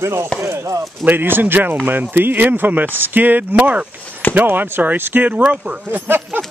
been all cleaned up. Ladies and gentlemen, the infamous Skid Mark. No, I'm sorry, Skid Roper.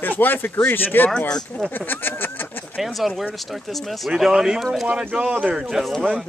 His wife agrees, Skid skid mark. mark. Hands on where to start this mess? We don't even want to go there, gentlemen.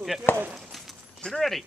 Okay. Shooter ready.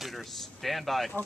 Shooter stand by. Ah,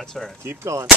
that's all right. Keep going.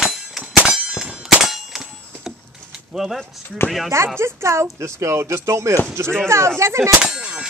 Well, that screwed Three on That top. just go. Just go. Just don't miss. Just, Just don't go. miss. Doesn't matter now.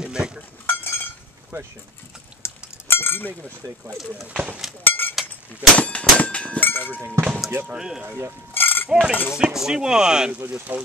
Hey, Maker. Question. If you make a mistake like that, you got, you got everything in the next Yep. target, right? Yep. 40, 61. We'll just hold